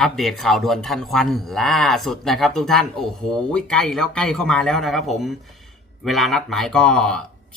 อัปเดตข่าวด่วนทันควันล่าสุดนะครับ ทุกท่านโอ้โหใกล้แล้วใกล้เข้ามาแล้วนะครับ ผมเวลานัดหมายก็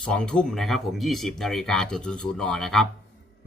สองทุ่มนะครับผม20นาฬิกาจุดศูนย์ศูนย์นนะครับ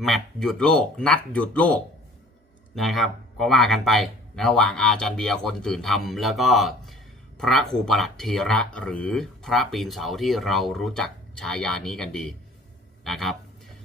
แมตช์หยุดโลก นัดหยุดโลกนะครับ ก็ว่ากันไประหว่างอาจารย์เบียร์คนตื่นทำแล้วก็พระครูประหลัดเทระหรือพระปีนเสาที่เรารู้จักฉายานี้กันดีนะครับ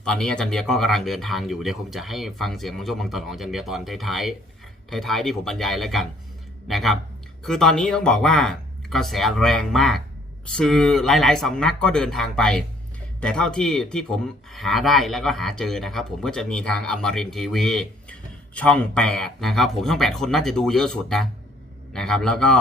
ตอนนี้อาจารย์เบียร์ก็กำลังเดินทางอยู่เดี๋ยวผมจะให้ฟังเสียงบางช่วงบางตอนของอาจารย์เบียร์ตอนท้ายๆ ท้ายๆที่ผมบรรยายแล้วกันนะครับ คือตอนนี้ต้องบอกว่ากระแสแรงมาก สื่อหลาย ๆสำนักก็เดินทางไป แต่เท่าที่ที่ผมหาได้แล้วก็หาเจอนะครับ ผมก็จะมีทางอมรินทีวีช่อง 8 นะครับ ผมช่อง 8 คนน่าจะดูเยอะสุดนะนะครับ แล้วก็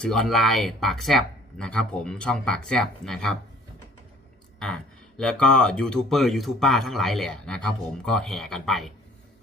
สื่อออนไลน์ปากแซบนะครับ ผมช่องปากแซบนะครับอ่าแล้วก็ยูทูบเบอร์ยูทูบป้าทั้งหลายแหละนะครับ ผมก็แห่กันไป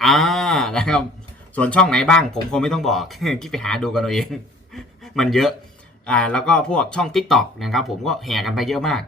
อ่านะครับ ส่วนช่องไหนบ้าง ผมคงไม่ต้องบอก คิดไปหาดูกันเอาเอง มันเยอะ อ่า แล้วก็พวกช่อง Tik t o อกนะครับ ผมก็แห่กันไปเยอะมาก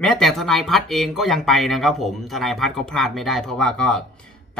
แม้แต่ทนายพัฒน์เองก็ยังไปนะครับผม ทนายพัฒน์ก็พลาดไม่ได้ เพราะว่าก็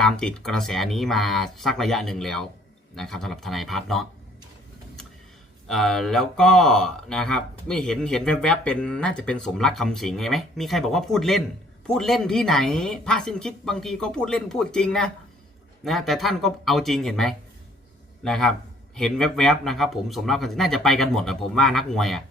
ตามติดกระแสนี้มาสักระยะหนึ่งแล้วนะครับสำหรับทนายพัฒน์เนาะเอ่อแล้วก็นะครับไม่เห็นเห็นแวบๆเป็นน่าจะเป็นสมรักคำสิงไงไหมมีใครบอกว่าพูดเล่น พูดเล่นที่ไหนพระสิ้นคิดบางทีก็พูดเล่นพูดจริงนะ นะแต่ท่านก็เอาจริงเห็นไหมนะครับ เห็นแวบๆนะครับ ผมสมรักคำสิงน่าจะไปกันหมดอะผมว่านักมวยอะ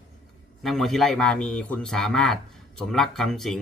นักมวยที่ไล่มามีคุณสามารถสมรักคำสิง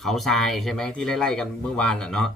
เขาทรายใช่ไหมที่ไล่ๆกันเมื่อวานอะเนาะ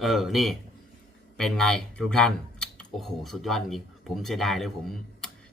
เออนี่ เป็นไงทุกท่าน โอ้โห สุดยอดจริงผมเสียดายเลยผม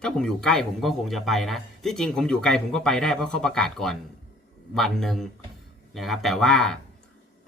ถ้าผมอยู่ใกล้ผมก็คงจะไปนะ ที่จริงผมอยู่ไกลผมก็ไปได้เพราะเขาประกาศก่อนวันหนึ่งนะครับ แต่ว่า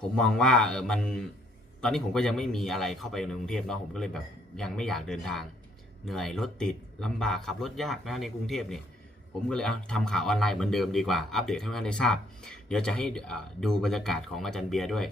ผมมองว่าเออมัน ตอนนี้ผมก็ยังไม่มีอะไรเข้าไปในกรุงเทพเนาะผมก็เลยแบบยังไม่อยากเดินทาง เหนื่อยรถติดลำบากขับรถยากนะในกรุงเทพเนี่ยผมก็เลยเอาทำข่าวออนไลน์เหมือนเดิมดีกว่า อัปเดตให้ท่านได้ทราบ เดี๋ยวจะให้ดูบรรยากาศของอาจารย์เบียร์ด้วย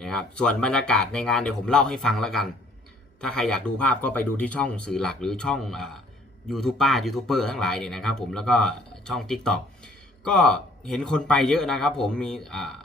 นะครับส่วนบรรยากาศในงานเดี๋ยวผมเล่าให้ฟังแล้วกัน ถ้าใครอยากดูภาพก็ไปดูที่ช่องสื่อหลักหรือช่องยูทูบป้ายูทูบเบอร์ทั้งหลายเนี่ยนะครับผมแล้วก็ช่อง Tik t o อกก็เห็นคนไปเยอะนะครับผมมีอ่า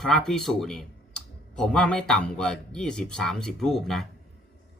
พระพิสุนี่ ผมว่าไม่ต่ำกว่า 20-30 รูปนะ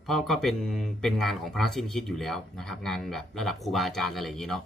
เพราะก็เป็นเป็นงานของพระสิ้นคิดอยู่แล้วนะครับ งานแบบระดับครูบาอาจารย์อะไรอย่างนี้เนาะ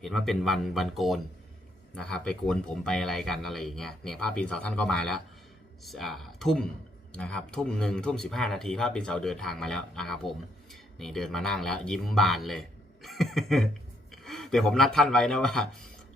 เห็นว่าเป็นวันวันโกนนะครับไปโกนผมไปอะไรกันอะไรอย่างเงี้ยเนี่ยภาพปีนเสาท่านก็มาแล้วอ่าทุ่มนะครับทุ่มหนึ่งทุ่มสิบห้านาทีภาพปีนเสาเดินทางมาแล้วนะครับผมนี่เดินมานั่งแล้ว ยิ้มบานเลยเดี๋ยวผมนัดท่านไว้นะว่า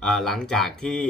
อ่าหลังจากที่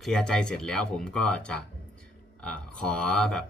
เคลียร์ใจเสร็จแล้วผมก็จะ อขอแบบ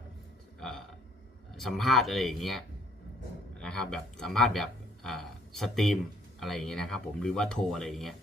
สัมภาษณ์อะไรอย่างเงี้ยนะครับแบบสัมภาษณ์แบบสตรีมอะไรอย่างเงี้ยนะครับผมหรือว่าโทรอะไรอย่างเงี้ย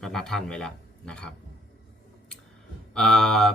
ก็นัดท่านไว้แล้วนะครับเ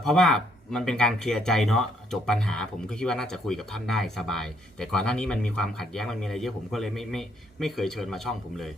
เพราะว่ามันเป็นการเคลียร์ใจเนาะจบปัญหาผมก็คิดว่าน่าจะคุยกับท่านได้สบาย แต่ก่อนหน้านี้มันมีความขัดแย้งมันมีอะไรเยอะผมก็เลยไม่ไม่ไม่เคยเชิญมาช่องผมเลย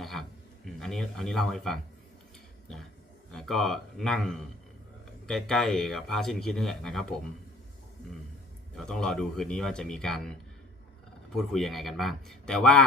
นะครับอันนี้อันนี้เล่าให้ฟังนะก็นั่ง ใกล้ๆกับพาสิ้นคิดนี่แหละนะครับผมเดี๋ยวต้องรอดูคืนนี้ว่าจะมีการพูดคุยยังไงกันบ้าง แต่ว่า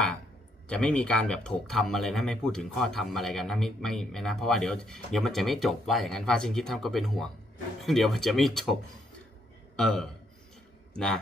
จะไม่มีการแบบถกทำอะไรนะไม่พูดถึงข้อทำอะไรกันนะไม่ไม่ไม่นะเพราะว่าเดี๋ยวเดี๋ยวมันจะไม่จบว่าอย่างนั้นฟ้าซิงคิดท่านก็เป็นห่วง เดี๋ยวมันจะไม่จบ เออนะ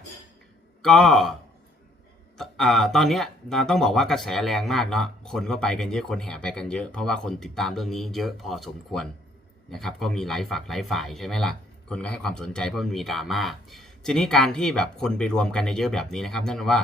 ก็อ่าตอนเนี้ยต้องบอกว่ากระแสแรงมากเนาะคนก็ไปกันเยอะคนแห่ไปกันเยอะ เพราะว่าคนติดตามเรื่องนี้เยอะพอสมควร นะครับก็มีหลายฝักหลายฝ่ายใช่ไหมล่ะ คนก็ให้ความสนใจเพราะมันมีดราม่าทีนี้การที่แบบคนไปรวมกันในเยอะแบบนี้นะครับนั่นว่า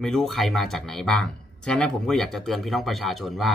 ไม่รู้ใครมาจากไหนบ้างฉะนั้นผมก็อยากจะเตือนพี่น้องประชาชนว่า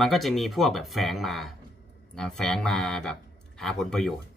มันก็จะมีพวกแบบแฝงมานะแฝงมาแบบหาผลประโยชน์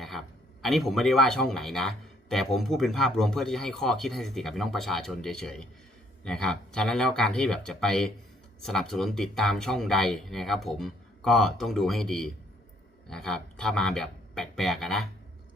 นะครับ อันนี้ผมไม่ได้ว่าช่องไหนนะ แต่ผมพูดเป็นภาพรวมเพื่อที่จะให้ข้อคิดให้สติกับพี่น้องประชาชนเฉยๆนะครับ ฉะนั้นแล้วการที่แบบจะไปสนับสนุนติดตามช่องใดนะครับผม ก็ต้องดูให้ดีนะครับ ถ้ามาแบบแปลกๆนะ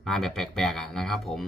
มาแบบแปลกๆนะครับ ผม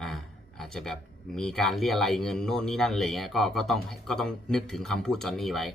อ่าอาจจะแบบมีการเรียรายเงินโน่นนี่นั่นอะไรเงี้ยก็ก็ต้องก็ต้องนึกถึงคำพูดจอนนี่ไว้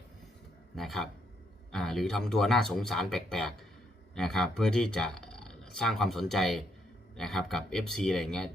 นะครับอ่าหรือทำตัวน่าสงสารแปลกๆนะครับเพื่อที่จะสร้างความสนใจนะครับกับ FC อะไรเงี้ย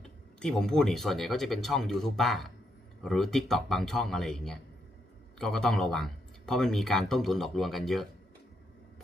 ที่ผมพูดนี่ส่วนใหญ่ก็จะเป็นช่อง YouTube บ้าหรือ TikTok บางช่องอะไรอย่างเงี้ยก็ก็ต้องระวัง เพราะมันมีการต้มตุนหลอกลวงกันเยอะ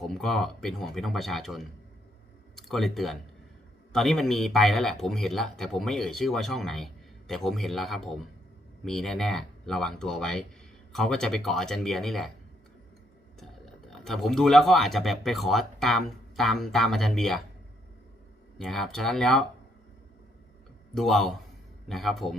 ผมก็เป็นห่วงพี่น้องประชาชน ก็เลยเตือน ตอนนี้มันมีไปแล้วแหละ ผมเห็นแล้วแต่ผมไม่เอ่ยชื่อว่าช่องไหน แต่ผมเห็นแล้วครับ ผมมีแน่ๆ ระวังตัวไว้ เขาก็จะไปเกาะอาจารย์เบียร์นี่แหละแต่แต่ผมดูแล้วเขาอาจจะแบบไปขอตามตามตามอาจารย์เบียร์เนี่ยครับ ฉะนั้นแล้วดูเอานะครับ ผม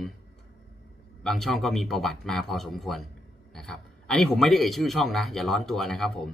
บางช่องก็มีประวัติมาพอสมควรนะครับ อันนี้ผมไม่ได้เอ่ยชื่อช่องนะ อย่าร้อนตัวนะครับผม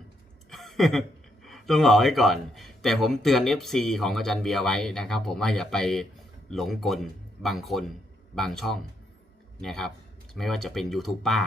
ต้องบอกไว้ก่อน แต่ผมเตือน FC ของอาจารย์เบียร์ไว้นะครับ ผมว่าอย่าไปหลงกลบางคนบางช่องนี่ยครับ ไม่ว่าจะเป็นยูทูบป้า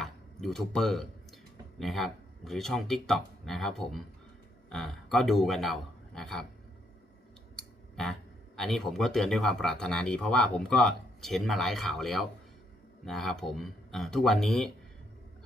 ยูทูบเบอร์นะครับ หรือช่อง TikTok นะครับ ผมอ่าก็ดูกันเอานะครับนะอันนี้ผมก็เตือนด้วยความปรารถนาดี เพราะว่าผมก็เช็นมาหลายข่าวแล้วนะครับผมทุกวันนี้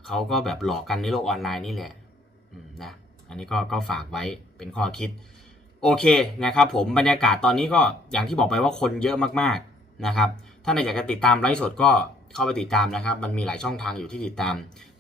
เขาก็แบบหลอกกันในโลกออนไลน์นี่แหละนะ อันนี้ก็ก็ฝากไว้เป็นข้อคิด โอเคนะครับผมบรรยากาศตอนนี้ก็อย่างที่บอกไปว่าคนเยอะมากๆนะครับ ถ้าใครอยากจะติดตามไลฟ์สดก็เข้าไปติดตามนะครับ มันมีหลายช่องทางอยู่ที่ติดตาม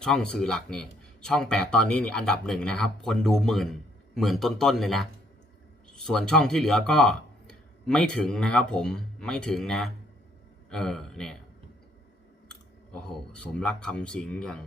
ช่องสื่อหลักเนี่ยช่อง8ตอนนี้นี่อันดับหนึ่งนะครับ คนดูหมื่นหมื่นต้นๆเลยนะ ส่วนช่องที่เหลือก็ไม่ถึงนะครับผมไม่ถึงนะ เออเนี่ยโอ้โห สมรักคำสิงอย่าง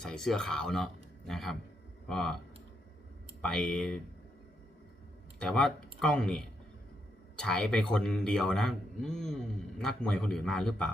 ใส่เสื้อขาวเนาะนะครับ ก็ไป แต่ว่ากล้องเนี่ยฉายไปคนเดียวนะนักมวยคนอื่นมาหรือเปล่า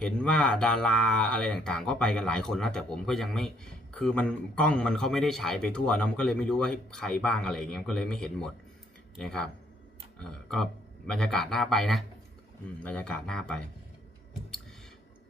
เห็นว่าดาราอะไรต่างๆ ก็ไปกันหลายคนแล้วแต่ผมก็ยังไม่คือมันกล้องมันเขาไม่ได้ฉายไปทั่วนะมันก็เลยไม่รู้ว่าใครบ้างอะไรเงี้ยก็เลยไม่เห็นหมดนะครับเออก็บรรยากาศน่าไปนะบรรยากาศน่าไป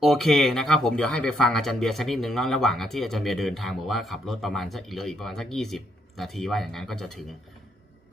โอเคนะครับผมเดี๋ยวให้ไปฟังอาจารย์เบียร์สักนิดนึงเนาะระหว่างที่อาจารย์เบียร์เดินทางบอกว่าขับรถประมาณสักอีกเลยอีกประมาณสักยี่สิบนาทีว่าอย่างนั้นก็จะถึง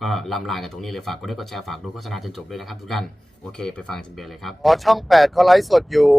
ก็ลำลากันตรงนี้เลยฝากกดไลค์กดแชร์ฝากดูโฆษณาจนจบด้วยนะครับทุกท่านโอเคไปฟังอาจารย์เบียร์เลยครับอ๋อช่องแปดเขาไลฟ์สดอยู่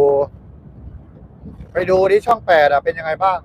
ไปดูที่ช่องแปดอะเป็นยังไงบ้าง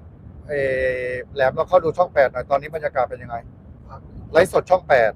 เออแหลมเราเข้าดูช่องแปดหน่อยตอนนี้บรรยากาศเป็นยังไงไลฟ์สดช่องแปด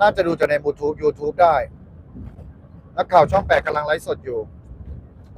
น่าจะดูจากในยูทูบ YouTube ได้นักข่าวช่องแปดกำลังไลฟ์สดอยู่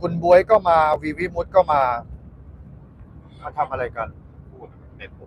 คุณบวยก็มาวีวิมุตก็มามาทำอะไรกัน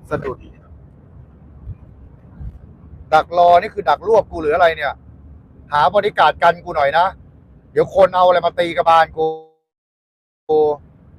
สะดุด ดักรอนี่คือดักรวบกูหรืออะไรเนี่ย หาบริการดกันกูหน่อยนะ เดี๋ยวคนเอาอะไรมาตีกระบาลกูกู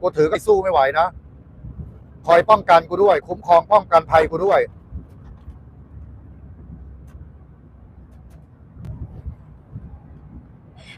กูถือก็สู้ไม่ไหวนะ คอยป้องกันกูด้วย คุ้มครองป้องกันภัยกูด้วย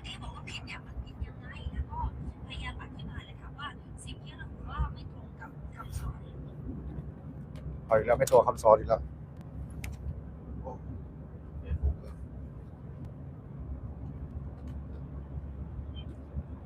ที่บอกว่าผิดเนี่ยมันผิดยังไงแล้วก็พยายามอธิบายเลยค่ะว่าสิ่งที่เราว่าไม่ตรงกับคำสอน เอาอีกแล้วไม่ตัวคำสอนอีกแล้ว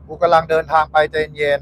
กูกำลังเดินทางไปใจเย็น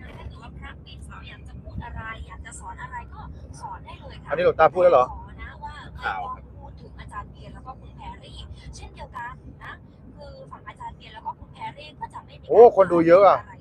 นะถ้าเกิดว่าพระปีสาวอยากจะพูดอะไร อยากจะสอนอะไรก็สอนได้เลยค่ะอันนี้หลวงตาพูดแล้วเหรอ ขอนะว่าไม่ต้องพูดถึงอาจารย์เบียร์แล้วก็คุณแพรรี่ เช่นเดียวกันนะ คือฝั่งอาจารย์เบียร์แล้วก็คุณแพรรี่ก็จะไม่มีโอ้คนดูเยอะอะ ไร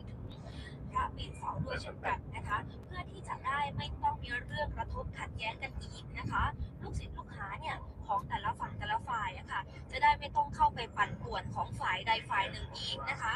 ทบขัดแย้งกันอีกนะคะ ลูกศิษย์ลูกหาเนี่ยของแต่ละฝั่งแต่ละฝ่ายอะค่ะจะได้ไม่ต้องเข้าไปปั่นป่วนของฝ่ายใดฝ่ายหนึ่งอีกนะคะ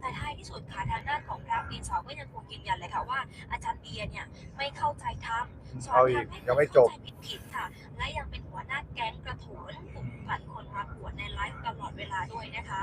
แต่ท้ายที่สุดค่ะทางด้านของพระปีนสาวก็ยังคงยืนยันเลยค่ะว่า อาจารย์เบียร์เนี่ยไม่เข้าใจธรรมสอนเอาอีทำกให้ยังไม่คนจบเข้าใจผิดๆค่ะ และยังเป็นหัวหน้าแก๊งกระโถนกลุ่มปั่นคนมาปวดในไลฟ์ตลอดเวลาด้วยนะคะ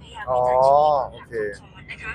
พยายามที่จะชี้หลักคำสอนนะคะ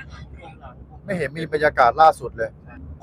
ไม่เห็นมีบรรยากาศล่าสุดเลย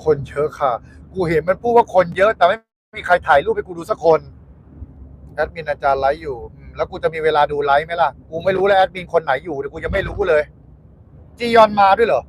คนเยอะค่ะ กูเห็นมันพูดว่าคนเยอะ แต่ไม่มีใครถ่ายรูปให้กูดูสักคน แอดมินอาจารย์ไลฟ์อยู่อืมแล้วกูจะมีเวลาดูไลฟ์ไหมล่ะ กูไม่รู้เลยแอดมินคนไหนอยู่เดี๋ยวกูยังไม่รู้เลย จียอนมาด้วยเหรอ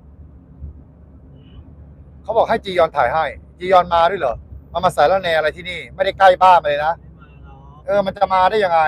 เขาบอกให้จียอนถ่ายให้ จียอนมาด้วยเหรอมามาสายละแนอะไรที่นี่ ไม่ได้ใกล้บ้านมาเลยนะเออ มันจะมาได้ยังไง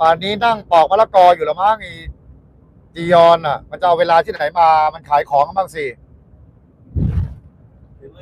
ป่านนี้นั่งปอกมะละกออยู่แล้วมั้งไอีจียอนอะ มันจะเอาเวลาที่ไหนมา มันขายของกันบ้างสิ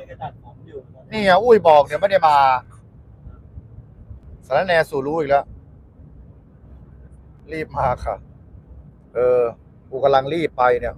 หรือไม่ก็ตัดผมอยู่นี่อะอุ้ยบอกเดี๋ยวไม่ได้มาสารแหนสู่รู้อีกแล้ว รีบมาค่ะ เออ กูกำลังรีบไปเนี่ย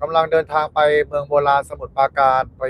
กำลังเดินทางไปเมืองโบราณสมุทรปราการไป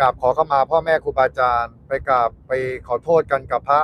กราบขอเข้ามาพ่อแม่ครูบาอาจารย์ ไปกราบไปขอโทษกันกับพระ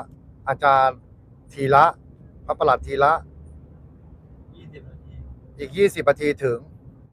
อาจารย์ทีละ พระประหลัดทีละ ยี่สิบนาทีอีกยี่สิบนาทีถึง